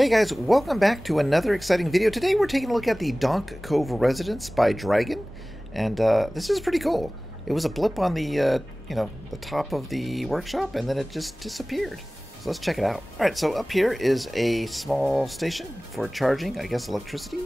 Hey guys, welcome back to another exciting video. Today we're taking a look at the Donkk Cove Residence by Dragon, and uh, this is pretty cool. It was a blip on the, uh, you know, the top of the workshop, and then it just disappeared. So let's check it out. All right, so up here is a small station for charging, I guess, electricity,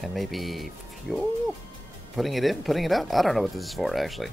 and maybe fuel? Putting it in, putting it out? I don't know what this is for, actually,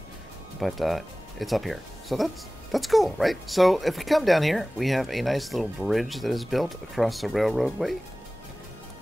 but uh, it's up here. So that's that's cool, right? So if we come down here, we have a nice little bridge that is built across the railroadway.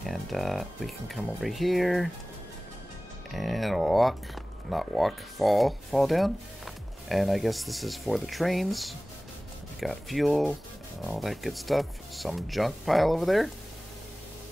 And uh, we can come over here and walk, not walk, fall, fall down. And I guess this is for the trains. We've got fuel, all that good stuff. Some junk pile over there.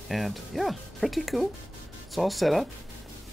And yeah, pretty cool. It's all set up.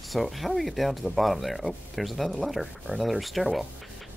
So how do we get down to the bottom there? Oh, there's another ladder, or another stairwell.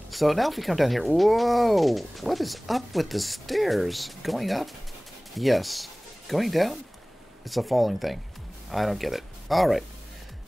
So now if we come down here, whoa, what is up with the stairs? Going up? Yes. Going down? It's a falling thing. I don't get it. All right,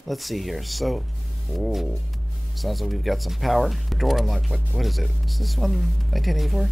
let's see here. So, oh, sounds like we've got some power. Door unlocked. What? What is it? Is this one 1984?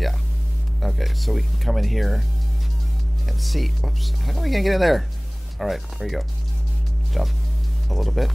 Yeah. Okay, so we can come in here and see. Whoops. How come we can't get in there? All right, here we go. Jump a little bit.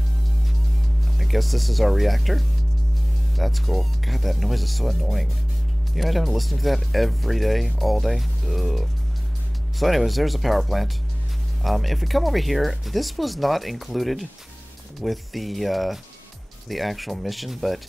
I guess this is our reactor. That's cool. God, that noise is so annoying. You know, been listening to that every day, all day. Ugh. So anyways, there's a power plant. Um, if we come over here, this was not included with the uh, the actual mission, but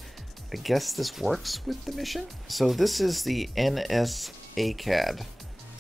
I guess this works with the mission. So this is the NS Akkad,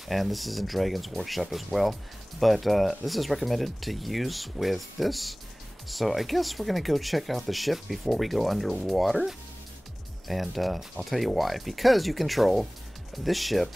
and this is in Dragon's Workshop as well. But uh, this is recommended to use with this. So I guess we're going to go check out the ship before we go underwater. And uh, I'll tell you why. Because you control this ship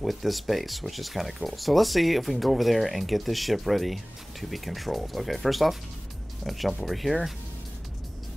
with this base, which is kind of cool. So let's see if we can go over there and get this ship ready to be controlled. Okay, first off, I'm going to jump over here.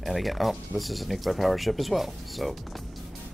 And again, oh, this is a nuclear power ship as well. So I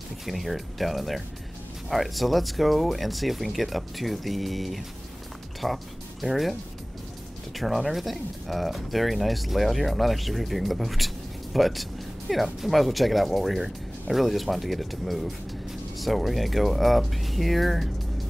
think you can hear it down in there. Alright, so let's go and see if we can get up to the top area to turn on everything. Uh, very nice layout here. I'm not actually reviewing the boat, but, you know, we might as well check it out while we're here. I really just wanted to get it to move. So we're going to go up here.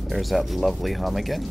There's that lovely hum again.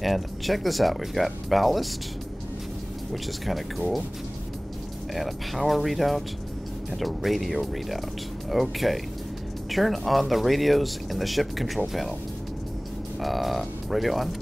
And check this out. We've got ballast, which is kind of cool. And a power readout and a radio readout. Okay. Turn on the radios in the ship control panel. Uh, radio on.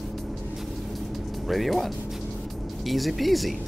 Radio on. Easy peasy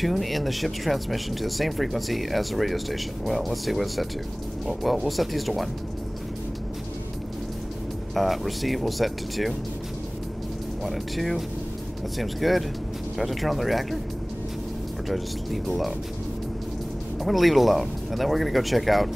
tune in the ship's transmission to the same frequency as the radio station. Well, let's see what it's set to. Well, well set these to 1. Uh, receive we'll set to 2. 1 and 2. That seems good. Do I have to turn on the reactor? Or do I just leave it alone? I'm going to leave it alone. And then we're going to go check out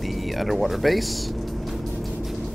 the underwater base.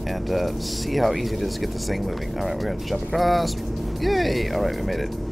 And uh, see how easy it is to get this thing moving. Alright, we're going to jump across. Yay! Alright, we made it.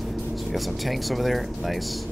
We got some tanks over there. Nice.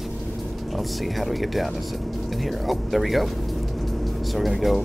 Let's see, how do we get down? Is it in here? Oh, there we go. So we're going to go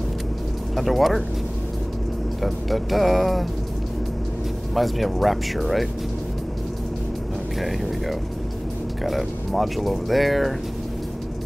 underwater. Da, da, da. Reminds me of Rapture, right? Okay, here we go. Got a module over there.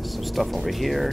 Some stuff over here.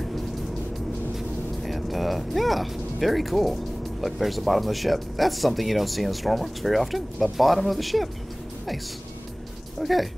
And, uh, yeah, very cool. Look, there's the bottom of the ship. That's something you don't see in Stormworks very often. The bottom of the ship. Nice. Okay.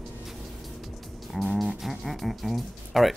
Mm -mm -mm All right.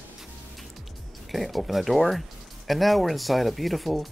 Okay, open the door. And now we're inside a beautiful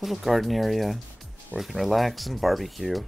little garden area where we can relax and barbecue.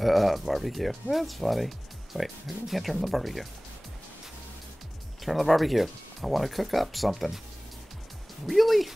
Uh, uh barbecue. That's funny. Wait, we can't turn on the barbecue. Turn on the barbecue. I want to cook up something. Really?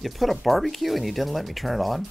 You put a barbecue and you didn't let me turn it on?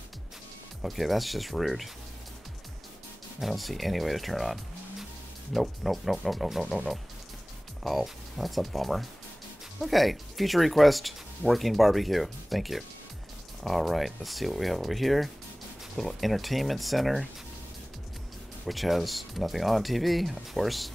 Okay, that's just rude. I don't see any way to turn on. Nope, nope, nope, nope, nope, nope, nope, nope. Oh, that's a bummer. Okay, feature request, working barbecue. Thank you. Alright, let's see what we have over here. Little entertainment center, which has nothing on TV, of course.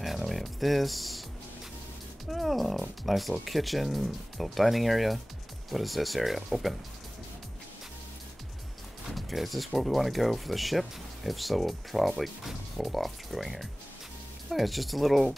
And then we have this. Oh, nice little kitchen, little dining area. What is this area? Open. Okay, is this where we want to go for the ship? If so, we'll probably hold off going here. Oh, it's just a little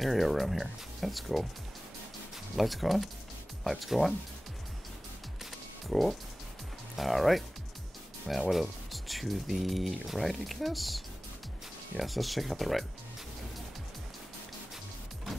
area room here. That's cool. Lights go on. Lights go on. Cool. Alright. Now what else to the right, I guess? Yes, let's check out the right.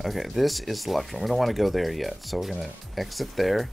Okay, this is the left one. We don't want to go there yet, so we're going to exit there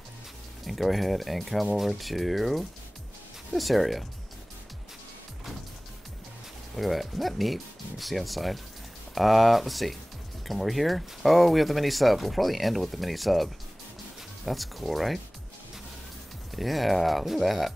and go ahead and come over to this area. Look at that. Isn't that neat? You can see outside. Uh, let's see. Come over here. Oh, we have the mini sub. We'll probably end with the mini sub. That's cool, right? Yeah, look at that.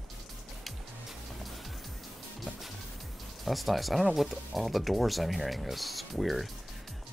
That's nice. I don't know what the, all the doors I'm hearing is. Weird.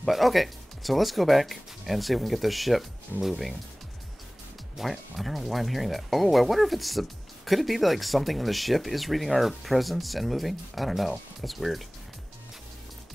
But okay, so let's go back and see if we can get this ship moving. Why? I don't know why I'm hearing that. Oh, I wonder if it's the... Could it be like something in the ship is reading our presence and moving? I don't know. That's weird.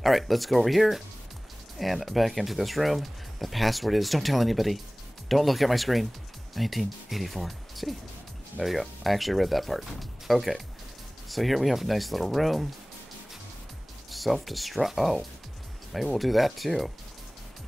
Alright, let's go over here and back into this room. The password is, don't tell anybody. Don't look at my screen. 1984. See? There you go. I actually read that part. Okay. So here we have a nice little room. Self-destruct. Oh. Maybe we'll do that too.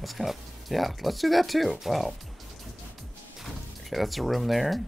That's kind of... Yeah, let's do that too. Wow. Okay, that's a room there.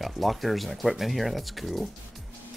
Got lockers and equipment here. That's cool.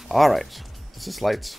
Alright. This is this lights?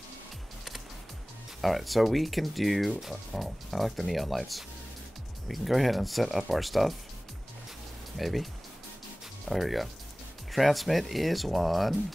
Alright, so we can do... Oh, I like the neon lights. We can go ahead and set up our stuff. Maybe. Oh, here we go. Transmit is one.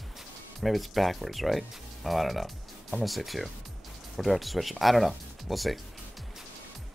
Maybe it's backwards, right? Oh, I don't know. I'm to say two. Or do I have to switch them? I don't know. We'll see.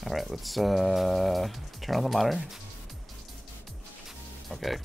Alright, let's uh, turn on the monitor. Okay.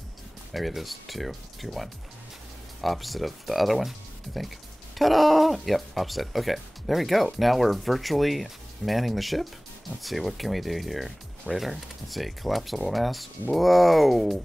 Maybe it is two. Two. Opposite of the other one, I think. Ta-da! Yep, opposite. Okay. There we go. Now we're virtually manning the ship. Let's see, what can we do here? Radar? Let's see, collapsible mass. Whoa!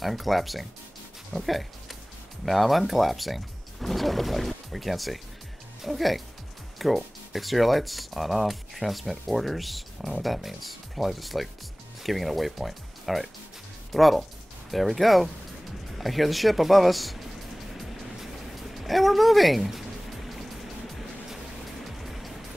I'm collapsing. Okay. Now I'm uncollapsing. What does that look like? We can't see. Okay, cool. Exterior lights, on, off, transmit orders. I don't know what that means. Probably just like giving it a waypoint. Alright. Throttle. There we go. I hear the ship above us. And we're moving!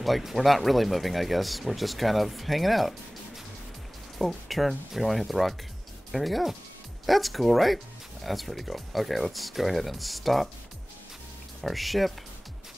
Like, we're not really moving, I guess. We're just kind of hanging out. Oh, turn. We don't want to hit the rock. There we go. That's cool, right? That's pretty cool. Okay, let's go ahead and stop our ship.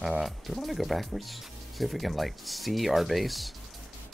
Uh, do we want to go backwards? See if we can, like, see our base.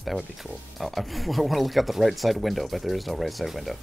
That would be cool. Oh, I, I want to look out the right side window, but there is no right side window.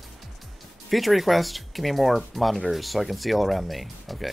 Feature request, give me more monitors so I can see all around me. Okay,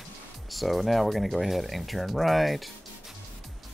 so now we're going to go ahead and turn right.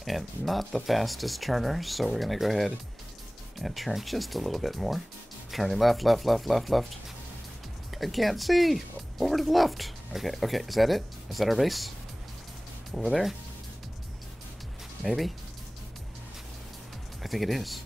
And not the fastest turner, so we're going to go ahead and turn just a little bit more. Turning left, left, left, left, left. I can't see. Over to the left. Okay, okay. Is that it? Is that our base? Over there? Maybe? I think it is.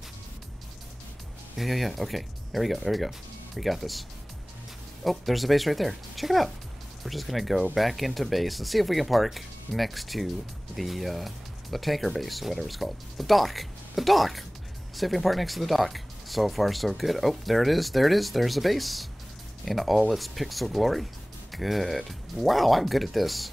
Yeah, yeah, yeah. Okay. There we go. There we go. We got this. Oh, there's a base right there. Check it out. We're just going to go back into base and see if we can park next to the uh, the tanker base, or whatever it's called. The dock. The dock. Can park next to the dock. So far, so good. Oh, there it is. There it is. There's the base in all its pixel glory. Good. Wow, I'm good at this.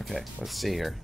Okay, let's see here.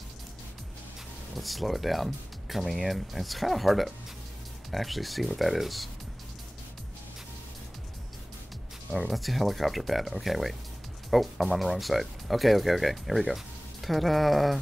Let's slow it down. Coming in. It's kind of hard to actually see what that is. Oh, that's a helicopter pad. Okay, wait. Oh, I'm on the wrong side. Okay, okay, okay. Here we go. Ta-da!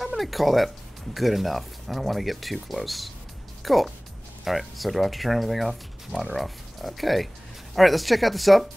I'm to call that good enough. I don't want to get too close. Cool. Alright, so do I have to turn everything off? Monitor off. Okay. Alright, let's check out the sub.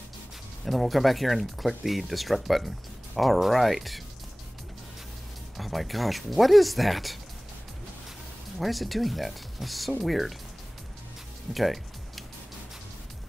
And then we'll come back here and click the destruct button. Alright. Oh my gosh, what is that? Why is it doing that? That's so weird. Okay.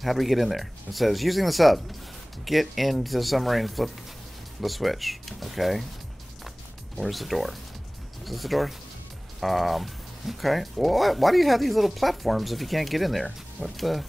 How do we get in there? It says, using the sub, get into the submarine, flip the switch. Okay. Where's the door? Is this the door? Um, okay. Well, why do you have these little platforms if you can't get in there? What the...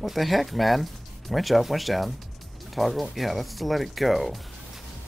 What the heck, man? Winch up, winch down. Toggle. Yeah, that's to let it go.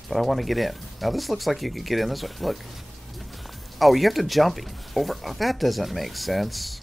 But I want to get in. Now, this looks like you could get in this way. Look. Oh, you have to jump over. Oh, that doesn't make sense.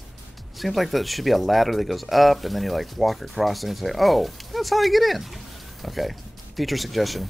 Seems like there should be a ladder that goes up, and then you, like, walk across and say, oh, that's how I get in. Okay. Feature suggestion.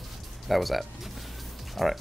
That was that. Alright.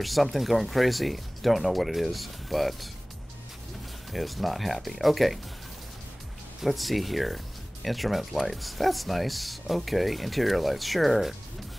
There's something going crazy. Don't know what it is, but is not happy. Okay. Let's see here. Instrument lights. That's nice. Okay. Interior lights. Sure.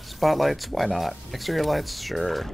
spotlights? Why not? Exterior lights? Sure.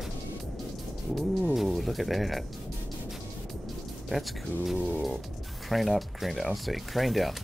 Ooh, look at that. That's cool. Crane up, crane down. Let's see. Crane down.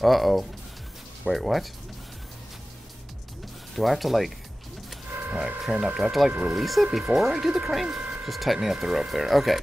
Uh-oh. Wait, what? Do I have to, like... Uh, Alright, crane up. Do I have to, like, release it before I do the crane? Just tightening up the rope there. Okay.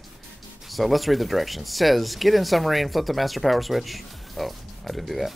So let's read the directions. says, get in submarine, flip the master power switch. Oh, I didn't do that.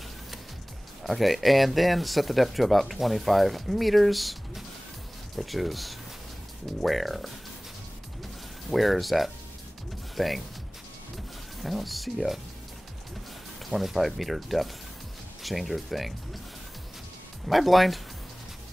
Okay, and then set the depth to about 25 meters, which is where? Where is that thing? I don't see a 25 meter depth changer thing. Am I blind?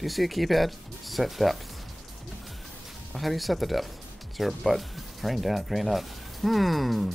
Do you see a keypad? Set depth. How do you set the depth? Is there a button? Crane down, crane up. Hmm.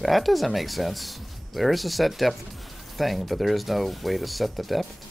That doesn't make sense. There is a set depth thing, but there is no way to set the depth.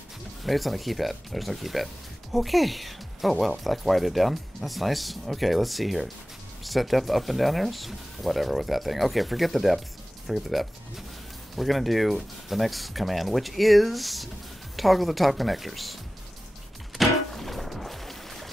Maybe it's on the keypad. There's no keypad. Okay. Oh, well, that quieted down. That's nice. Okay, let's see here. Set depth up and down arrows? Whatever with that thing. Okay, forget the depth. Forget the depth. We're going to do the next command, which is toggle the top connectors.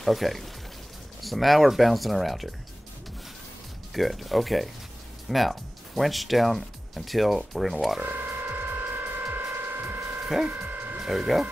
Okay. So now we're bouncing around here. Good. Okay. Now, winch down until we're in water. Okay. There we go.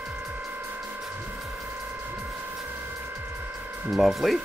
Lovely.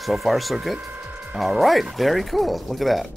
So far, so good. All right. Very cool. Look at that.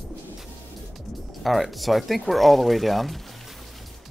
All right. So I think we're all the way down.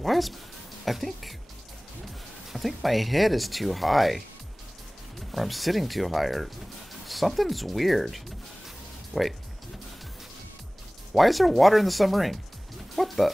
Why is... I think... I think my head is too high. Or I'm sitting too high. Or something's weird. Wait. Why is there water in the submarine? What the?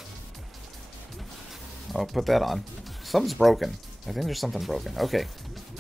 I'll put that on. Something's broken. I think there's something broken. Okay.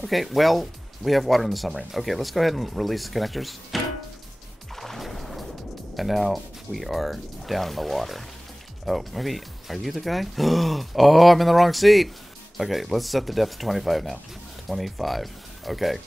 Okay, well, we have water in the submarine. Okay, let's go ahead and release the connectors. And now we are down in the water. Oh, maybe... Are you the guy? oh, I'm in the wrong seat! Okay, let's set the depth to 25 now. 25. Okay.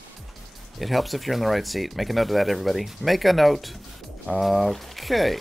It helps if you're in the right seat. Make a note of that, everybody. Make a note. Okay.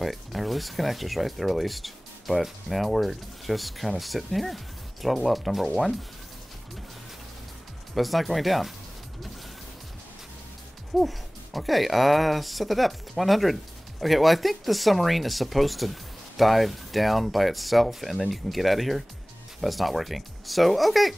Wait, I released the connectors, right? They're released. But now we're just kind of sitting here. Throttle up, number one. But it's not going down. Whew. Okay, uh, set the depth, 100. Okay, well I think the submarine is supposed to dive down by itself and then you can get out of here. But it's not working. So, okay,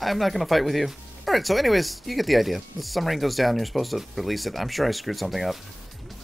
I'm not going to fight with you. Alright, so anyways, you get the idea. The submarine goes down, you're supposed to release it. I'm sure I screwed something up,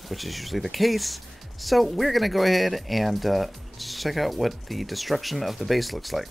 which is usually the case. So we're to go ahead and uh, check out what the destruction of the base looks like.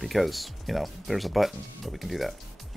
Because, you know, there's a button that we can do that.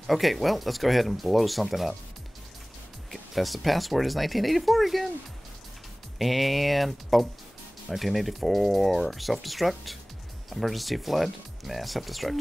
Okay, well, let's go ahead and blow something up. That's the password is 1984 again. And boom. 1984. Self-destruct. Emergency flood. Nah, self-destruct.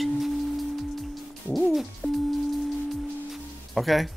Ooh. Okay.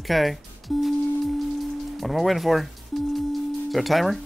Okay. What am I waiting for? Is there a timer?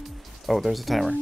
Oh, there's a timer.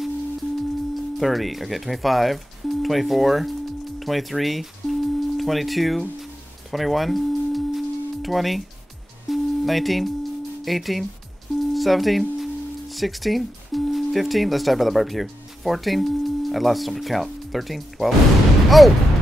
30. Okay, 25, 24, 23, 22, 21, 20, 19, 18, 17, 16, 15. Let's die by the barbecue. 14. I lost some count. 13, 12. Oh!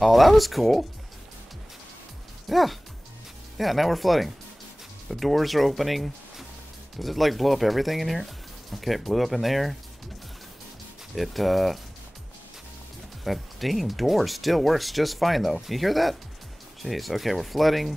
Oh, that was cool. Yeah. Yeah, now we're flooding. The doors are opening. Does it, like, blow up everything in here? Okay, it blew up in there. It, uh... That dang door still works just fine, though. You hear that? Jeez, okay, we're flooding.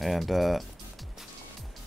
And, uh...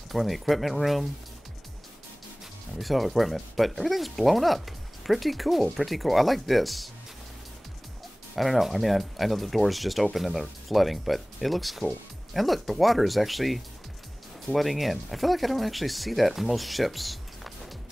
Go in the equipment room. We still have equipment, but everything's blown up. Pretty cool, pretty cool. I like this. I don't know. I mean, I, I know the doors just open and they're flooding, but it looks cool. And look, the water is actually flooding in. I feel like I don't actually see that in most ships.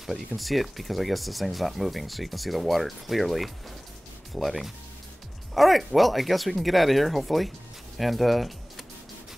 But you can see it because I guess this thing's not moving, so you can see the water clearly flooding. Alright, well, I guess we can get out of here, hopefully. And, uh,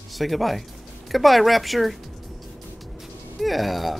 say goodbye. Goodbye, Rapture! Yeah,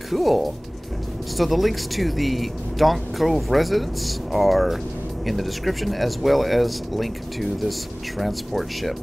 cool. So the links to the Donkk Cove residence are in the description as well as link to this transport ship.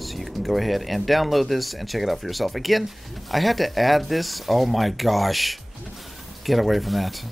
So you can go ahead and download this and check it out for yourself. Again, I had to add this. Oh my gosh. Get away from that.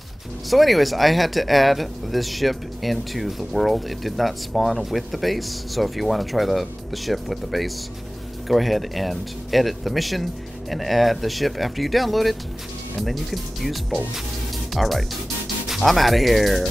So anyways, I had to add this ship into the world. It did not spawn with the base. So if you want to try the, the ship with the base, go ahead and edit the mission and add the ship after you download it. And then you can use both. Alright. I'm out of here.